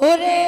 ওরে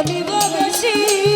কি বলিব বেশি